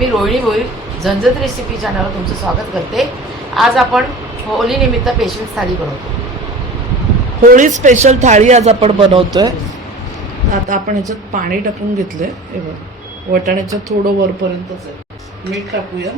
मी रोहिणी भोईर झंझट रेसिपी चॅनलवर तुमचं स्वागत करते. आज आपण होळीनिमित्त पेशन्स थाळी बनवतो. होळी स्पेशल थाळी आज आपण बनवतोय. आता आपण ह्याच्यात पाणी टाकून घेतलंय. हे बघ. वटाण्याच्या थोडं वरपर्यंतच आहे. मीठ टाकूया.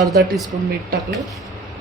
अर्धा टीस्पून मीठ टाकलं.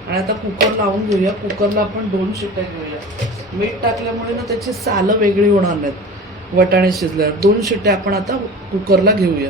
आणि आता कुकर लावून घेऊया. कुकरला आपण दोन शिट्ट्या घेऊया. मीठ टाकल्यामुळे ना त्याची सालं वेगळी होणार नाहीत. वटाणे शिजल्यावर. दोन शिट्ट्या आपण आता कुकरला घेऊया.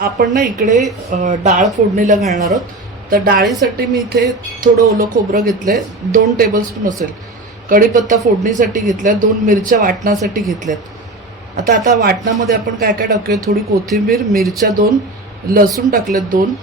आपण ना इकडे डाळ फोडणीला घालणार आहोत. तर डाळीसाठी मी इथे थोडं ओलं खोबरं घेतलंय. दोन टेबलस्पून असेल. कढीपत्ता फोडणीसाठी घेतल्या दोन मिरच्या वाटण्यासाठी घेतल्यात. आता आता वाटणामध्ये आपण काय काय टाकूया? थोडी कोथिंबीर मिरच्या दोन लसूण टाकलेत दोन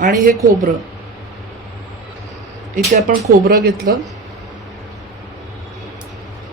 आणि हे खोबरं. इथे आपण खोबरं घेतलं.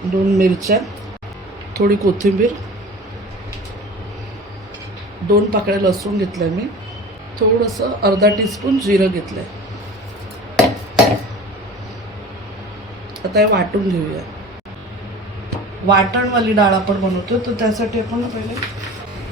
दोन मिरच्या थोडी कोथिंबीर. दोन पाकळ्या लसूण घेतल्या मी. थोडंसं अर्धा टीस्पून जिरं घेतलं आहे आता हे वाटून घेऊया. वाटणवाली डाळ आपण बनवतो तर त्यासाठी आपण पहिले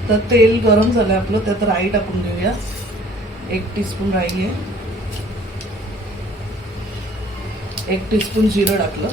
तर तेल गरम झालं आपलं त्यात राई टाकून घेऊया. एक टीस्पून राई आहे. एक टीस्पून जिरं टाकलं.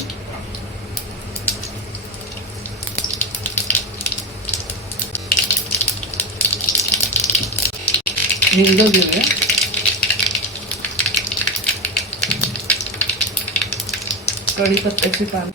हिंग घेऊया कढीपत्त्याची पान.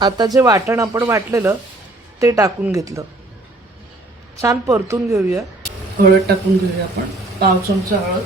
आता जे वाटण आपण वाटलेलं ते टाकून घेतलं. छान परतून घेऊया. हळद टाकून घेऊया आपण. पाव चमचा हळद.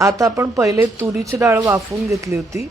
आता आपण पहिले तुरीची डाळ वाफवून घेतली होती.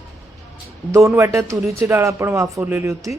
दोन वाट्या तुरीची डाळ आपण वाफवलेली होती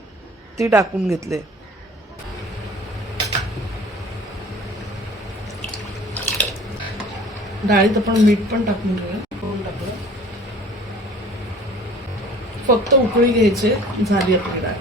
ती टाकून घेतले. डाळीत आपण मीठ पण टाकून घेऊया टाकलं फक्त उकळी घ्यायचे झाली आपली डाळ.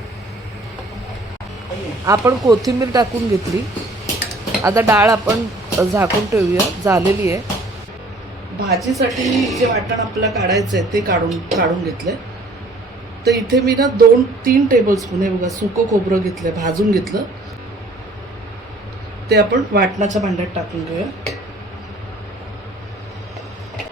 आपण कोथिंबीर टाकून घेतली. आता डाळ आपण झाकून ठेवूया झालेली आहे. भाजीसाठी जे वाटण आपल्याला काढायचं आहे ते काढून काढून घेतलंय. तर इथे मी ना दोन तीन टेबल स्पून हे बघा सुकं खोबरं घेतलं भाजून घेतलं. ते आपण वाटणाच्या भांड्यात टाकून घेऊया.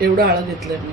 एवढं आळं घेतलंय मी.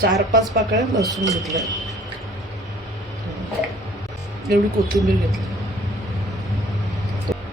चार पाच पाकळ्या लसूण घेतलंय. एवढी कोथिंबीर घेतली.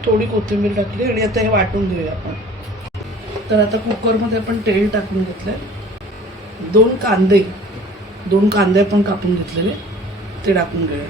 थोडी कोथिंबीर टाकली आणि आता हे वाटून घेऊया आपण. तर आता कुकरमध्ये आपण तेल टाकून घेतलंय. दोन कांदे. दोन कांदे पण कापून घेतलेले ते टाकून घेऊया.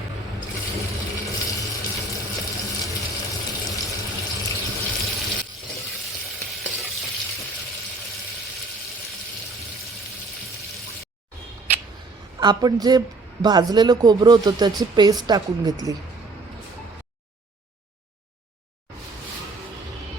आपण जे भाजलेलं खोबरं होतं त्याची पेस्ट टाकून घेतली.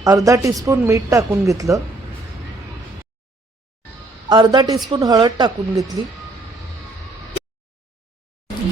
अर्धा टीस्पून मीठ टाकून घेतलं. अर्धा टीस्पून हळद टाकून घेतली.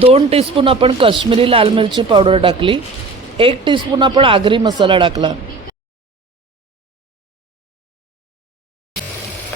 दोन टीस्पून आपण काश्मीरी लाल मिरची पावडर टाकली. एक टीस्पून आपण आगरी मसाला टाकला.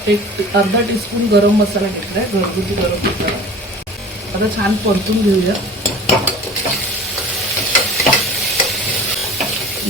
एक अर्धा टीस्पून गरम मसाला घेतलाय घरगुती गरम मसाला. आता छान परतून घेऊया.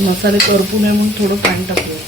मसाले करपू नये म्हणून थोडं पाणी टाकूया.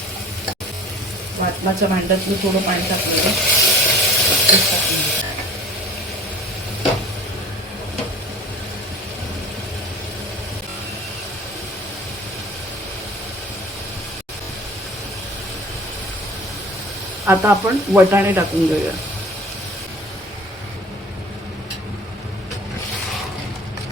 वाटणाच्या भांड्यातलं थोडं पाणी टाकलं टाकून घेऊया. आता आपण वटाणे टाकून घेऊया.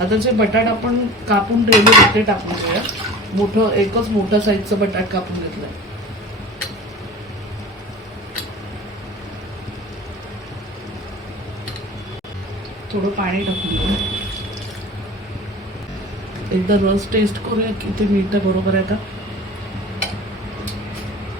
आता जे बटाट आपण कापून ठेवले ते टाकून घेऊया. मोठं एकच मोठं साईजचं बटाट कापून घेतलंय. थोडं पाणी टाकून घेऊया. एकदा रस टेस्ट करूया किती मीठ बरोबर आहे का?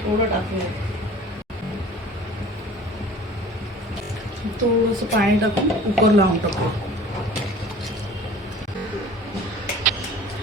थोडं टाकूया. थोडंसं पाणी टाकून कुकर लावून टाकू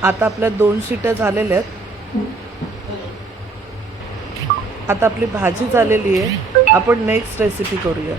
आता आपल्या दोन शिट्या झालेल्या आहेत. आता आपली भाजी झालेली आहे. आपण नेक्स्ट रेसिपी करूया.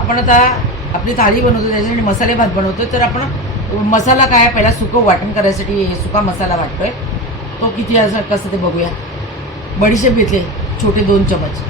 आपण आता आपली थाळी बनवतो त्याच्यासाठी मसाले भात बनवतो तर आपण मसाला काय आहे, पहिला सुकं वाटण करायसाठी सुका मसाला वाटतोय. तो किती असं कसं ते बघूया. बडीशेप घेतले छोटे दोन चमच.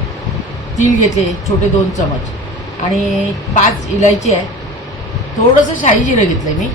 तीळ घेतले छोटे दोन चमच. आणि पाच इलायची आहे. थोडंसं शाही जिरं घेतलं मी.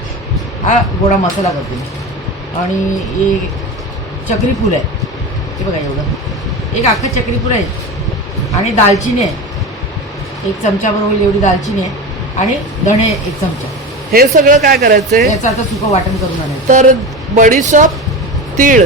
हा गोडा मसाला करते मी. आणि हे चक्री फूल आहे. ते बघा एवढं. एक अख्खं चक्री फूल आहे. आणि दालचिनी आहे. एक चमच्याबरोबर एवढी दालचिनी आहे. आणि धणे एक चमचा. हे सगळं काय करायचंय? याचं आता सुकं वाटण करून आणायचं तर बडीशॉप तीळ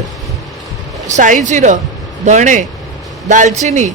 शाही जिरं धणे दालचिनी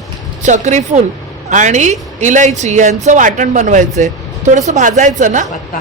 चक्रीफूल आणि इलायची यांचं वाटण बनवायचंय. थोडंसं भाजायचं ना? पत्ता.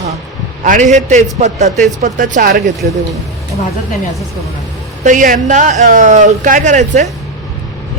हा. आणि हे तेजपत्ता तेजपत्ता चार घेतले ते म्हणून भाजत नाही मी असंच करून आणते तर यांना अं, काय करायचंय?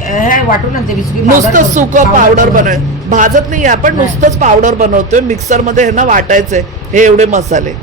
हे वाटून आणते बिस्किट नुसतं सुकं पावडर बनवाय भाजत नाही आपण. नुसतंच पावडर बनवतोय. मिक्सरमध्ये हे ना वाटायचंय. हे एवढे मसाले.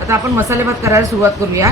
आता आपण मसाले भात करायला सुरुवात करूया.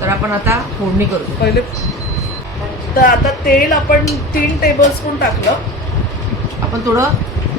तर आपण आता फोडणी करू. पहिले तर आता तेल आपण तीन टेबल स्पून टाकलं. आपण थोडं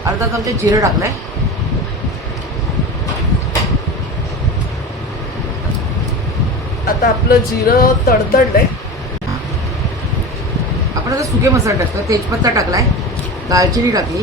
अर्धा चमचा जिरं टाकलंय. आता आपलं जिरं तडतडलंय. आपण सुके मसाला टाकतो. तेजपत्ता टाकलाय. दालचिनी टाकली.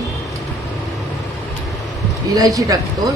इलायची टाकतो.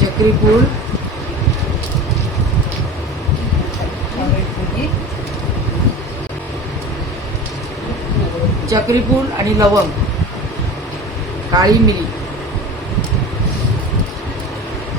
चक्रीपूल चक्रीपूल आणि लवंग. काळी मिरी.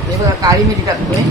हे बघा काळी मिरी टाकतोय.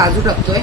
काजू टाकतोय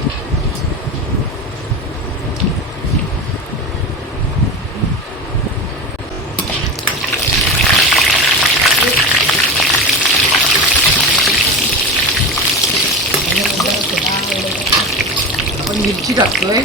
आपण मिरची टाकतोय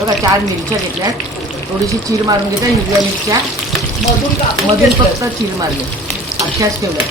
बघा चार मिरच्या घेतल्यात थोडीशी चीर मारून घेतल्या हिरव्या मिरच्या मधून मधून. फक्त चीर मारली अशाच ठेवल्या.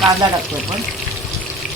कांदा टाकतो आपण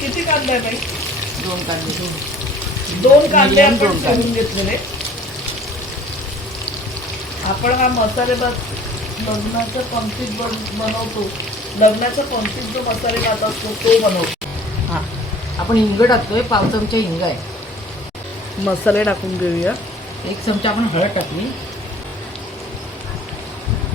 किती कांदे आहे बाई? दोन कांदे. दोन कांदे आपण. चिरून घेतलेले. आपण हा मसाले भात लग्नाच्या पंक्तीत बन- बनवतो. लग्नाच्या पंक्तीत जो मसाले भात असतो तो बनवतो. हां. आपण हिंग टाकतोय पाव चमचा हिंग आहे. मसाले टाकून घेऊया. एक चमचा आपण हळद टाकली.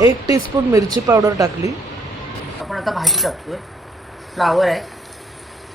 एक टीस्पून मिरची पावडर टाकली. आपण आता भाजी टाकतोय. फ्लावर आहे.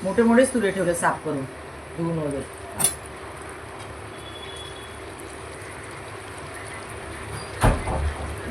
मोठे मोठेच तुरे ठेवले साफ करून. धुवून वगैरे.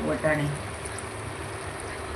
वटाणे.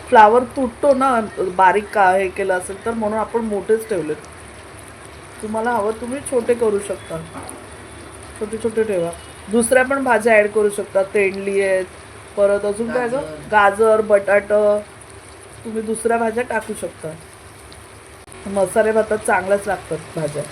फ्लावर तुटतो ना बारीक का हे केलं असेल तर म्हणून आपण मोठेच ठेवले. तुम्हाला हवं तुम्ही छोटे करू शकता. छोटे छोटे ठेवा. दुसऱ्या पण भाज्या ॲड करू शकता. तेंडली आहेत परत अजून काय ग? गाजर. गाजर बटाट. तुम्ही दुसऱ्या भाज्या टाकू शकता. मसाले भातात चांगल्याच लागतात भाज्या.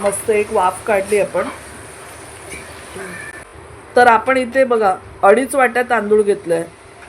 मस्त एक वाफ काढली आपण. तर आपण इथे बघा अडीच वाट्या तांदूळ घेतलाय.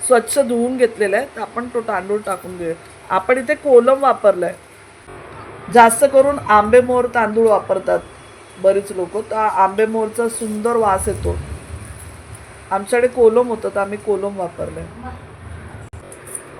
स्वच्छ धुवून घेतलेलं आहे. तर आपण तो तांदूळ टाकून घेऊ आपण इथे कोलम वापरलाय. जास्त करून आंबेमोहर तांदूळ वापरतात बरीच लोक. तर आंबेमोहरचा सुंदर वास येतो. आमच्याकडे कोलम होतं तर आम्ही कोलम वापरलाय.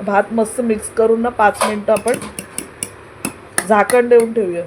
भात मस्त मिक्स करून ना पाच मिनटं आपण झाकण देऊन ठेवूया.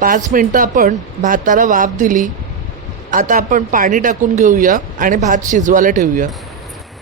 पाच मिनटं आपण भाताला वाफ दिली. आता आपण पाणी टाकून घेऊया आणि भात शिजवायला ठेवूया.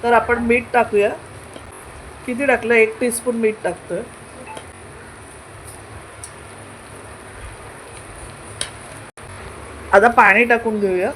तर आपण मीठ टाकूया. किती टाकलं? एक टीस्पून मीठ टाकतोय. आता पाणी टाकून घेऊया.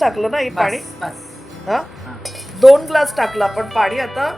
टाकलं ना हे पाणी? हा. दोन ग्लास टाकला आपण पाणी आता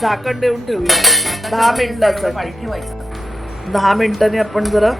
झाकण देऊन ठेवूया. दहा मिनिटाचं पाणी ठेवायचं. दहा मिनिटांनी आपण जरा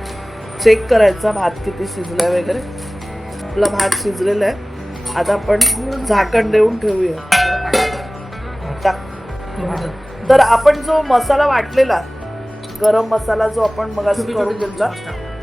चेक करायचा भात किती शिजलाय वगैरे. आपला भात शिजलेला आहे. आता आपण झाकण देऊन ठेवूया. तर आपण जो मसाला वाटलेला गरम मसाला जो आपण मग करून घेतला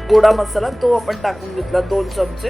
गोडा मसाला तो आपण टाकून घेतला दोन चमचे.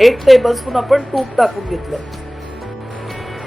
एक टेबलस्पून आपण तूप टाकून घेतलं.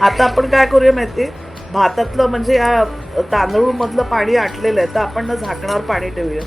आता आपण काय करूया माहिती भातातलं म्हणजे या तांदूळमधलं पाणी आटलेलं आहे तर आपण ना झाकणार पाणी ठेवूया.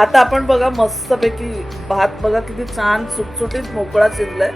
आता आपण बघा मस्तपैकी भात बघा किती छान सुटसुटीत मोकळा शिजलाय.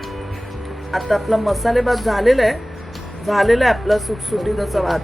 आता आपला मसाले भात झालेला आहे. झालेला आहे आपला सुटसुटीत असा भात.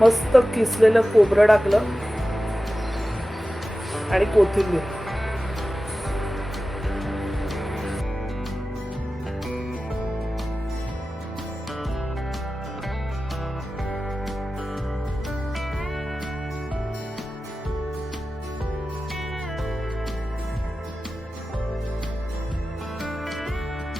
मस्त किसलेलं खोबरं टाकलं. आणि कोथिंबीर.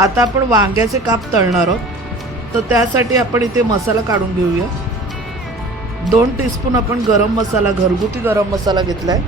आता आपण वांग्याचे काप तळणार आहोत. तर त्यासाठी आपण इथे मसाला काढून घेऊया. दोन टीस्पून आपण गरम मसाला घरगुती गरम मसाला घेतलाय.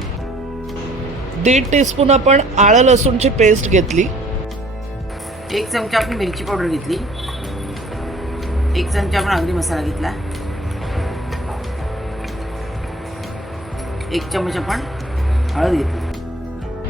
दीड टीस्पून आपण आलं लसूणची पेस्ट घेतली. एक चमचा आपण मिरची पावडर घेतली. एक चमचा आपण आगरी मसाला घेतला. एक चमच आपण हळद घेतली.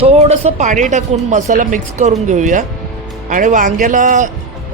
थोडंसं पाणी टाकून मसाला मिक्स करून घेऊया. आणि वांग्याला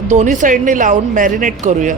दोन्ही साईडने लावून मॅरिनेट करूया.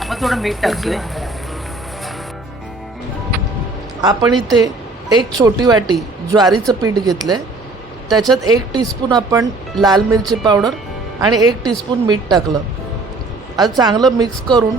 आपण थोडं मीठ टाकतोय. आपण इथे एक छोटी वाटी ज्वारीचं पीठ घेतलंय. त्याच्यात एक टीस्पून आपण लाल मिरची पावडर आणि एक टीस्पून मीठ टाकलं. आता चांगलं मिक्स करून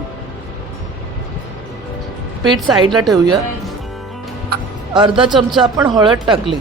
पीठ साईडला ठेवूया. अर्धा चमचा आपण हळद टाकली.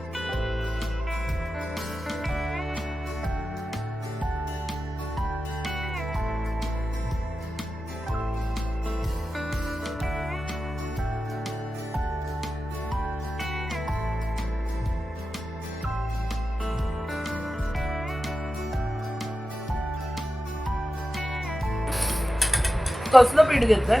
कसलं पीठ घेतलंय?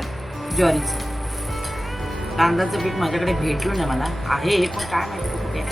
ज्वारीचं. तांदळाचं पीठ माझ्याकडे भेटलं ना मला. आहे पण काय माहिती कुठे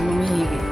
मी हे घेतलं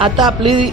आता आपली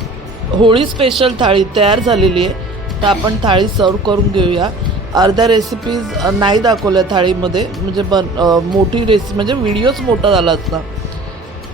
होळी स्पेशल थाळी तयार झालेली आहे. तर आपण थाळी सर्व करून घेऊया. अर्ध्या रेसिपीज नाही दाखवल्या थाळीमध्ये. म्हणजे बन मोठी रेसिपी म्हणजे व्हिडिओच मोठा झाला असता.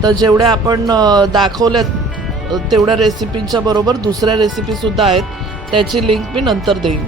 तर जेवढ्या आपण दाखवल्यात तेवढ्या रेसिपींच्या बरोबर दुसऱ्या रेसिपीसुद्धा आहेत. त्याची लिंक मी नंतर देईन.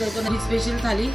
ही स्पेशल थाली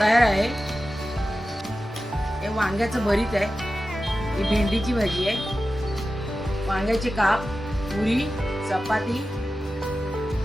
तयार आहे. हे वांग्याचं भरीत आहे. ही भेंडीची भाजी आहे. वांग्याचे काप पुरी चपाती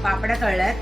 पापड्या तळल्यात.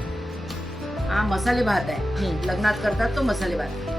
हा मसाले भात आहे. लग्नात करतात तो मसाले भात.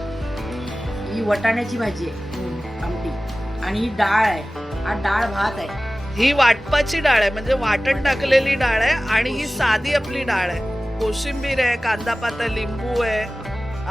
ही वटाण्याची भाजी आहे. आमटी. आणि ही डाळ आहे. हा डाळ भात आहे. ही वाटपाची डाळ आहे. म्हणजे वाटण टाकलेली डाळ आहे आणि ही साधी आपली डाळ आहे. कोशिंबीर आहे कांदा पात आहे लिंबू आहे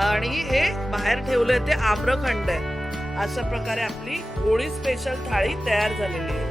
आणि हे बाहेर ठेवलंय ते आम्रखंड आहे. अशा प्रकारे आपली होळी स्पेशल थाळी तयार झालेली आहे.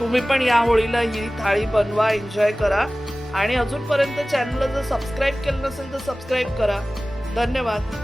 तुम्ही पण या होळीला ही थाळी बनवा एन्जॉय करा आणि अजूनपर्यंत चॅनलला जर सबस्क्राईब केलं नसेल तर सबस्क्राईब करा. धन्यवाद.